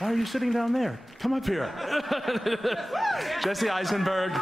Why are you sitting down there? Come up here. Jesse Eisenberg.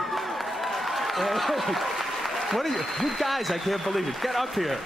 what are you? You guys, I can't believe it. Get up here.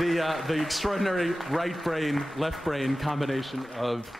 The, uh, the extraordinary right brain, left brain combination of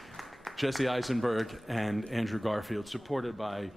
Jesse Eisenberg and Andrew Garfield, supported by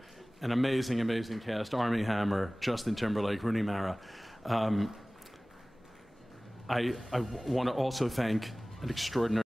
an amazing, amazing cast Armie Hammer, Justin Timberlake, Rooney Mara. Um, I, I want to also thank an extraordinary